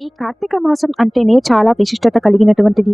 ఈ కార్తీక మాసం అంటేనే చాలా విశిష్టత కలిగినటువంటిది.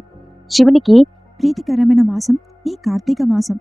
శివునికి ప్రీతికరమైన మాసం ఈ కార్తీక మాసం.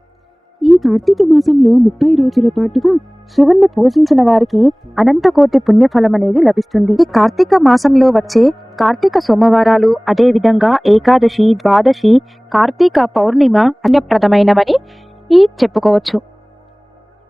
ఈ కార్తీక మాసంలో ముప్పై రోజుల పాటుగా శివుణ్ణి పూజించిన వారికి అనంతకోటి పుణ్యఫలం అనేది లభిస్తుంది. ఈ కార్తీక మాసంలో వచ్చే కార్తీక సోమవారాలు అదే విధంగా ఏకాదశి ద్వాదశి కార్తీక పౌర్ణిమ అన్యప్రదమైనవని ఈ చెప్పుకోవచ్చు.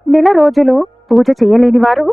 నెల రోజులు పూజ చేయలేని వారు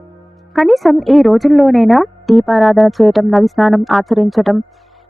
కనీసం ఈ రోజుల్లోనైనా దీపారాధన చేయటం నది స్నానం ఆచరించటం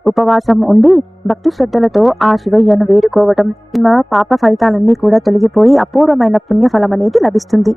ఉపవాసం ఉండి భక్తి శ్రద్ధలతో ఆ శివయ్యను వేడుకోవటం మా పాప ఫలితాలన్నీ కూడా తొలగిపోయి అపూర్వమైన పుణ్యఫలం అనేది లభిస్తుంది.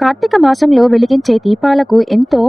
కార్తీక మాసంలో వెలిగించే దీపాలకు ఎంతో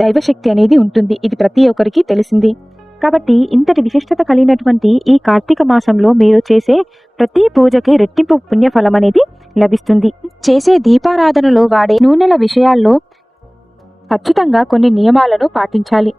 దైవశక్తి అనేది ఉంటుంది. ఇది ప్రతి ఒక్కరికి తెలిసింది. కాబట్టి ఇంతటి విశిష్టత కలిగినటువంటి ఈ కార్తీక మాసంలో మీరు చేసే ప్రతి పూజకి రెట్టింపు పుణ్యఫలం అనేది లభిస్తుంది. చేసే దీపారాధనలో వాడే నూనెల విషయాల్లో ఖచ్చితంగా కొన్ని నియమాలను పాటించాలి.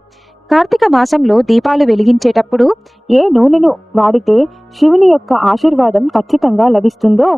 కార్తీక మాసంలో దీపాలు వెలిగించేటప్పుడు ఏ నూనెను వాడితే శివుని యొక్క ఆశీర్వాదం ఖచ్చితంగా లభిస్తుందో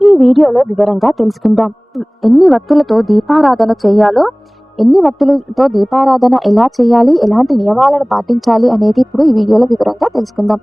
ఈ వీడియోలో వివరంగా తెలుసుకుందాం. ఎన్ని వత్తులతో దీపారాధన చేయాలో ఎన్ని వత్తులతో దీపారాధన ఎలా చేయాలి ఎలాంటి నియమాలను పాటించాలి అనేది ఇప్పుడు ఈ వీడియోలో వివరంగా తెలుసుకుందాం.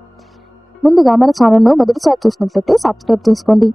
ముందుగా మన ఛానల్ను మొదటిసారి చూసినట్లయితే సబ్స్క్రైబ్ చేసుకోండి.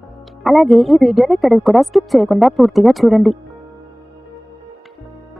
అలాగే ఈ వీడియోని ఇక్కడ కూడా స్కిప్ చేయకుండా పూర్తిగా చూడండి.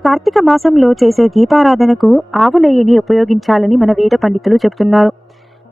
కార్తీక మాసంలో చేసే దీపారాధనకు ఆవు నెయ్యిని ఉపయోగించాలని మన వేద పండితులు చెబుతున్నారు.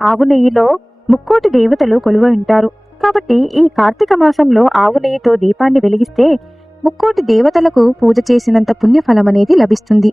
ఆవు నెయ్యిలో ముక్కోటి దేవతలు కొలువ ఉంటారు. కాబట్టి ఈ కార్తీక మాసంలో ఆవు నెయ్యితో దీపాన్ని వెలిగిస్తే ముక్కోటి దేవతలకు పూజ చేసినంత పుణ్యఫలం అనేది లభిస్తుంది.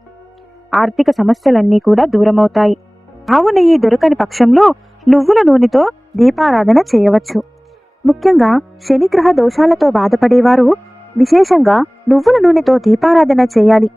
ఆర్థిక సమస్యలన్నీ కూడా దూరమవుతాయి. ఆవు నెయ్యి దొరకని పక్షంలో నువ్వుల నూనెతో దీపారాధన చేయవచ్చు. ముఖ్యంగా శనిగ్రహ దోషాలతో బాధపడేవారు విశేషంగా నువ్వుల నూనెతో దీపారాధన చేయాలి.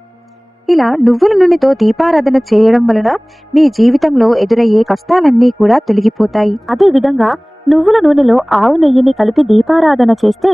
ఇలా నువ్వుల నూనెతో దీపారాధన చేయడం వలన మీ జీవితంలో ఎదురయ్యే కష్టాలన్నీ కూడా తొలగిపోతాయి. అదే విధంగా నువ్వుల నూనెలో ఆవు నెయ్యిని కలిపి దీపారాధన చేస్తే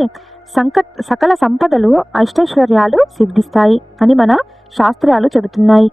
సంకట్ సకల సంపదలు అష్టైశ్వర్యాలు సిద్ధిస్తాయి అని మన శాస్త్రాలు చెబుతున్నాయి.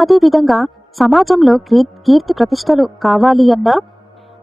అదేవిధంగా సమాజంలో కీర్తి ప్రతిష్టలు కావాలి అన్నా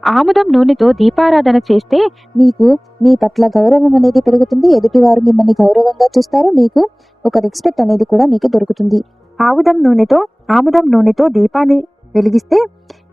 ఆముదం నూనెతో దీపారాధన చేస్తే మీకు మీ పట్ల గౌరవం అనేది పెరుగుతుంది. ఎదుటివారు మిమ్మల్ని గౌరవంగా చూస్తారు. మీకు ఒక రెస్పెక్ట్ అనేది కూడా మీకు దొరుకుతుంది. ఆముదం నూనెతో ఆముదం నూనెతో దీపాన్ని వెలిగిస్తే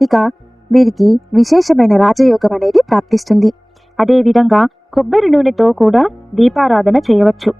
ఇక వీరికి విశేషమైన రాజయోగం అనేది ప్రాప్తిస్తుంది. అదేవిధంగా కొబ్బరి నూనెతో కూడా దీపారాధన చేయవచ్చు.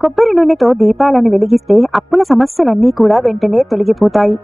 కొబ్బరి నూనెతో దీపాలను వెలిగిస్తే అప్పుల సమస్యలన్నీ కూడా వెంటనే తొలగిపోతాయి.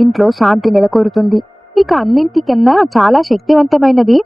ఇంట్లో శాంతి నెలకొరుతుంది. ఇక అన్నింటికన్నా చాలా శక్తివంతమైనది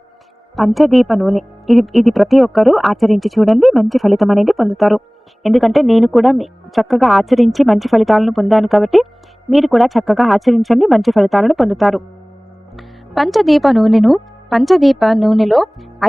పంచదీప నూనె. ఇది ఇది ప్రతి ఒక్కరూ ఆచరించి చూడండి మంచి ఫలితం అనేది పొందుతారు. ఎందుకంటే నేను కూడా చక్కగా ఆచరించి మంచి ఫలితాలను పొందాను కాబట్టి మీరు కూడా చక్కగా ఆచరించండి మంచి ఫలితాలను పొందుతారు. పంచదీప నూనెను పంచదీప నూనెలో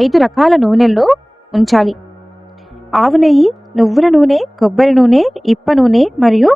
ఐదు రకాల నూనెల్లో ఉంచాలి. ఆవు నెయ్యి నువ్వుల నూనె కొబ్బరి నూనె ఇప్ప నూనె మరియు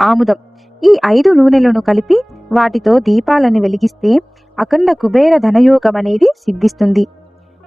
ఆముదం. ఈ ఐదు నూనెలను కలిపి వాటితో దీపాలను వెలిగిస్తే అఖండ కుబేర ధనయోగం అనేది సిద్ధిస్తుంది.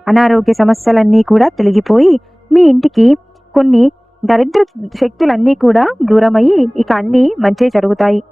అనారోగ్య సమస్యలన్నీ కూడా తొలగిపోయి మీ ఇంటికి కొన్ని దరిద్ర శక్తులన్నీ కూడా దూరమయ్యి ఇక అన్నీ మంచి జరుగుతాయి.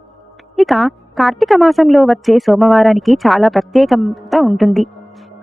ఇక కార్తీక మాసంలో వచ్చే సోమవారానికి చాలా ప్రత్యేకత ఉంటుంది.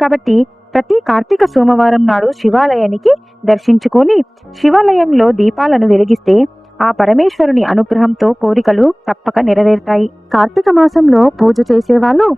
కాబట్టి ప్రతి కార్తీక సోమవారం నాడు శివాలయానికి దర్శించుకొని శివాలయంలో దీపాలను వెలిగిస్తే ఆ పరమేశ్వరుని అనుగ్రహంతో కోరికలు తప్పక నెరవేరుతాయి. కార్తీక మాసంలో పూజ చేసేవాళ్ళు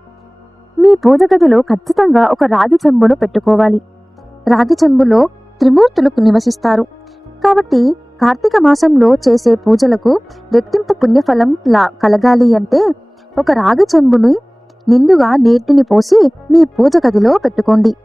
మీ పూజ గదిలో ఖచ్చితంగా ఒక రాగి చెంబును పెట్టుకోవాలి. రాగి చెంబులో త్రిమూర్తులు నివసిస్తారు. కాబట్టి కార్తీక మాసంలో చేసే పూజలకు రెట్టింపు పుణ్యఫలం లా కలగాలి అంటే ఒక రాగి చెంబుని నిండుగా నీటిని పోసి మీ పూజ గదిలో పెట్టుకోండి.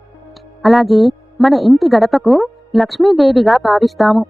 అలాగే మన ఇంటి గడపకు లక్ష్మీదేవిగా భావిస్తాము.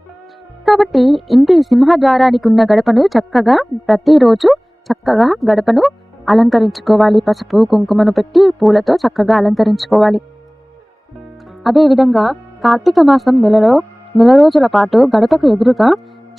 కాబట్టి ఇంటి సింహద్వారానికి ఉన్న గడపను చక్కగా ప్రతిరోజు చక్కగా గడపను అలంకరించుకోవాలి. పసుపు కుంకుమను పెట్టి పూలతో చక్కగా అలంకరించుకోవాలి. అదేవిధంగా కార్తీక మాసం నెలలో నెల రోజుల పాటు గడపకు ఎదురుగా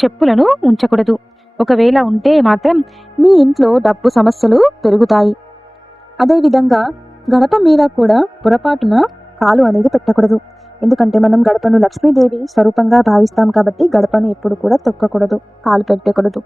చెప్పులను ఉంచకూడదు. ఒకవేళ ఉంటే మాత్రం మీ ఇంట్లో డబ్బు సమస్యలు పెరుగుతాయి. అదేవిధంగా గడప మీద కూడా పొరపాటున కాలు అనేది పెట్టకూడదు. ఎందుకంటే మనం గడపను లక్ష్మీదేవి స్వరూపంగా భావిస్తాం కాబట్టి గడపను ఎప్పుడు కూడా తొక్కకూడదు కాలు పెట్టకూడదు.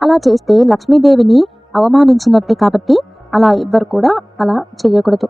అలా చేస్తే లక్ష్మీదేవిని అవమానించినట్టే కాబట్టి అలా ఎవ్వరు కూడా అలా చేయకూడదు.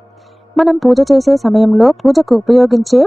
మనం పూజ చేసే సమయంలో పూజకు ఉపయోగించే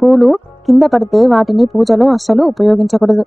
పూలు కింద పడితే వాటిని పూజలో అస్సలు ఉపయోగించకూడదు.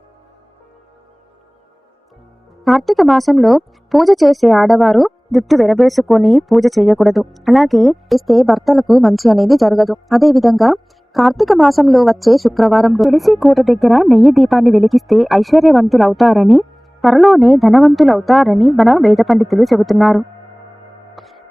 కార్తీక మాసంలో పూజ చేసే ఆడవారు జుట్టు వెరవేసుకొని పూజ చేయకూడదు. అలాగే చేస్తే భర్తలకు మంచి అనేది జరగదు. అదేవిధంగా కార్తీక మాసంలో వచ్చే శుక్రవారం తులసి కూట దగ్గర నెయ్యి దీపాన్ని వెలిగిస్తే ఐశ్వర్యవంతులు అవుతారని త్వరలోనే ధనవంతులు అవుతారని మన వేద పండితులు చెబుతున్నారు.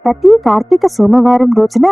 ప్రతి కార్తీక సోమవారం రోజున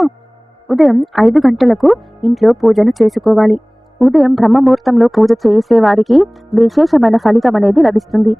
ఉదయం ఐదు గంటలకు ఇంట్లో పూజను చేసుకోవాలి. ఉదయం బ్రహ్మముహూర్తంలో పూజ చేసే వారికి విశేషమైన ఫలితం అనేది లభిస్తుంది.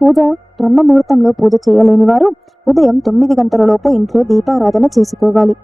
పూజ బ్రహ్మముహూర్తంలో పూజ చేయలేని వారు ఉదయం తొమ్మిది గంటలలోపు ఇంట్లో దీపారాధన చేసుకోవాలి.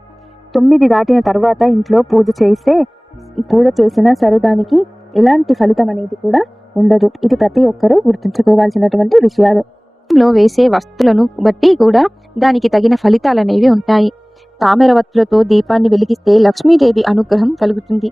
తొమ్మిది దాటిన తర్వాత ఇంట్లో పూజ చేస్తే పూజ చేసినా సరే దానికి ఎలాంటి ఫలితం అనేది కూడా ఉండదు. ఇది ప్రతి ఒక్కరూ గుర్తుంచుకోవాల్సినటువంటి విషయాలు. లో వేసే వస్తువులను బట్టి కూడా దానికి తగిన ఫలితాలు అనేవి ఉంటాయి. తామర వత్తులతో దీపాన్ని వెలిగిస్తే లక్ష్మీదేవి అనుగ్రహం కలుగుతుంది.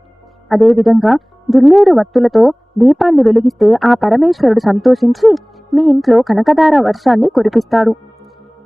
అదేవిధంగా జిల్లేడు వత్తులతో దీపాన్ని వెలిగిస్తే ఆ పరమేశ్వరుడు సంతోషించి మీ ఇంట్లో కనకదార వర్షాన్ని కురిపిస్తాడు.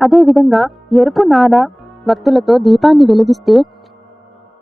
అదేవిధంగా ఎరుపు నాద భక్తులతో దీపాన్ని వెలిగిస్తే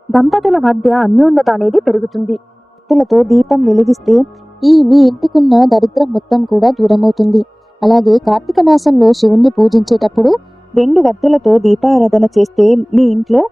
దంపతుల మధ్య అన్యోన్యత అనేది పెరుగుతుంది. భక్తులతో దీపం వెలిగిస్తే ఈ మీ ఇంటికున్న దరిద్రం మొత్తం కూడా దూరమవుతుంది. అలాగే కార్తీక మాసంలో శివుణ్ణి పూజించేటప్పుడు రెండు వత్తులతో దీపారాధన చేస్తే మీ ఇంట్లో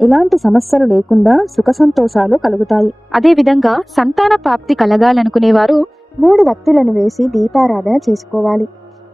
ఎలాంటి సమస్యలు లేకుండా సుఖ సంతోషాలు కలుగుతాయి. అదేవిధంగా సంతాన ప్రాప్తి కలగాలనుకునేవారు మూడు వత్తులను వేసి దీపారాధన చేసుకోవాలి.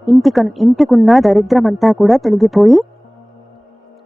ఇంటిక ఇంటికున్న దరిద్రమంతా కూడా తొలగిపోయి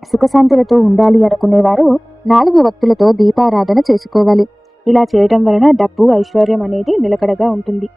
సుఖశాంతులతో ఉండాలి అనుకునేవారు నాలుగు వక్తులతో దీపారాధన చేసుకోవాలి. ఇలా చేయడం వలన డబ్బు ఐశ్వర్యం అనేది నిలకడగా ఉంటుంది.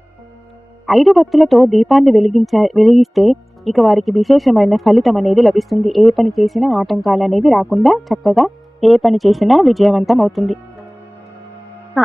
ఐదు భక్తులతో దీపాన్ని వెలిగించ వెలిగిస్తే ఇక వారికి విశేషమైన ఫలితం అనేది లభిస్తుంది. ఏ పని చేసినా ఆటంకాలు అనేవి రాకుండా చక్కగా ఏ పని చేసినా విజయవంతం అవుతుంది.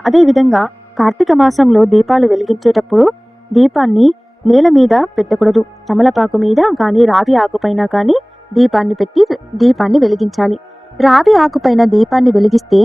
అదేవిధంగా కార్తీక మాసంలో దీపాలు వెలిగించేటప్పుడు దీపాన్ని నేల మీద పెట్టకూడదు. తమలపాకు మీద కానీ రావి ఆకుపైన కానీ దీపాన్ని పెట్టి దీపాన్ని వెలిగించాలి. రావి ఆకుపైన దీపాన్ని వెలిగిస్తే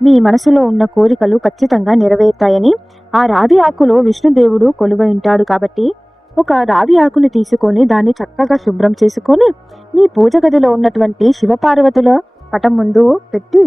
మీ మనసులో ఉన్న కోరికలు ఖచ్చితంగా నెరవేరుతాయని ఆ రావి ఆకులో విష్ణుదేవుడు కొలువై ఉంటాడు కాబట్టి ఒక రావి ఆకుని తీసుకొని దాన్ని చక్కగా శుభ్రం చేసుకొని మీ పూజ గదిలో ఉన్నటువంటి శివపార్వతుల పటం ముందు పెట్టి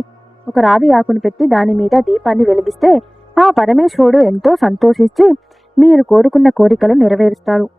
ఒక రావి ఆకును పెట్టి దాని మీద దీపాన్ని వెలిగిస్తే ఆ పరమేశ్వరుడు ఎంతో సంతోషించి మీరు కోరుకున్న కోరికలు నెరవేరుస్తారు.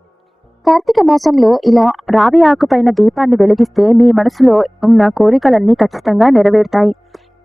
కార్తీక మాసంలో ఇలా రావి ఆకుపైన దీపాన్ని వెలిగిస్తే మీ మనసులో ఉన్న కోరికలన్నీ ఖచ్చితంగా నెరవేరుతాయి.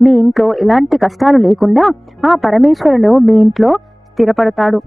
మీ ఇంట్లో ఎలాంటి కష్టాలు లేకుండా ఆ పరమేశ్వరుడు మీ ఇంట్లో స్థిరపడతాడు.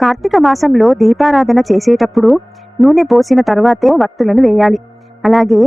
కార్తీక మాసంలో దీపారాధన చేసేటప్పుడు నూనె పోసిన తర్వాతే వత్తులను వేయాలి. అలాగే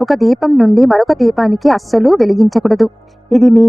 ఒక దీపం నుండి మరొక దీపానికి అస్సలు వెలిగించకూడదు. ఇది మీ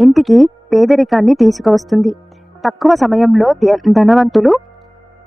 ఇంటికి పేదరికాన్ని తీసుకువస్తుంది. తక్కువ సమయంలో ధనవంతులు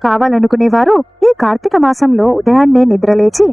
కావాలనుకునేవారు ఈ కార్తీక మాసంలో ఉదయాన్నే నిద్రలేచి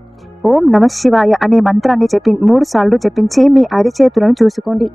ఓం నమ శివాయ అనే మంత్రాన్ని చెప్పి మూడు సార్లు చెప్పించి మీ అరిచేతులను చూసుకోండి.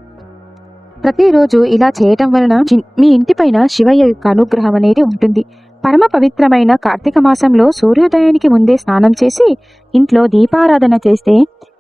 ప్రతిరోజు ఇలా చేయటం వలన మీ ఇంటిపైన శివయ్య యొక్క అనుగ్రహం అనేది ఉంటుంది. పరమ పవిత్రమైన కార్తీక మాసంలో సూర్యోదయానికి ముందే స్నానం చేసి ఇంట్లో దీపారాధన చేస్తే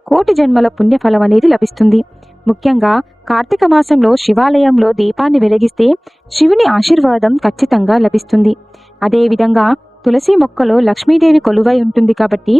కోటి జన్మల పుణ్యఫలం అనేది లభిస్తుంది. ముఖ్యంగా కార్తీక మాసంలో శివాలయంలో దీపాన్ని వెలిగిస్తే శివుని ఆశీర్వాదం ఖచ్చితంగా లభిస్తుంది. అదేవిధంగా తులసి మొక్కలో లక్ష్మీదేవి కొలువై ఉంటుంది కాబట్టి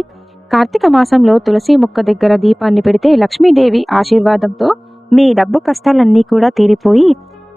కార్తీక మాసంలో తులసి మొక్క దగ్గర దీపాన్ని పెడితే లక్ష్మీదేవి ఆశీర్వాదంతో మీ డబ్బు కష్టాలన్నీ కూడా తీరిపోయి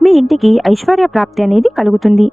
మీ ఇంటికి ఐశ్వర్య ప్రాప్తి అనేది కలుగుతుంది.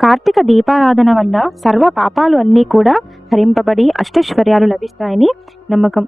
కార్తీక దీపారాధన వల్ల సర్వ పాపాలు అన్నీ కూడా హరింపబడి అష్టైశ్వర్యాలు లభిస్తాయని నమ్మకం.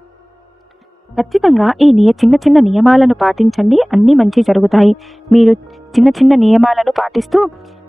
ఖచ్చితంగా ఈ నియ చిన్న చిన్న నియమాలను పాటించండి. అన్నీ మంచి జరుగుతాయి. మీరు చిన్న చిన్న నియమాలను పాటిస్తూ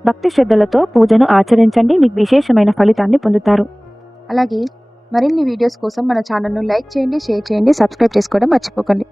భక్తి శ్రద్ధలతో పూజను ఆచరించండి. మీకు విశేషమైన ఫలితాన్ని పొందుతారు. అలాగే మరిన్ని వీడియోస్ కోసం మన ఛానల్ను లైక్ చేయండి షేర్ చేయండి సబ్స్క్రైబ్ చేసుకోవడం మర్చిపోకండి.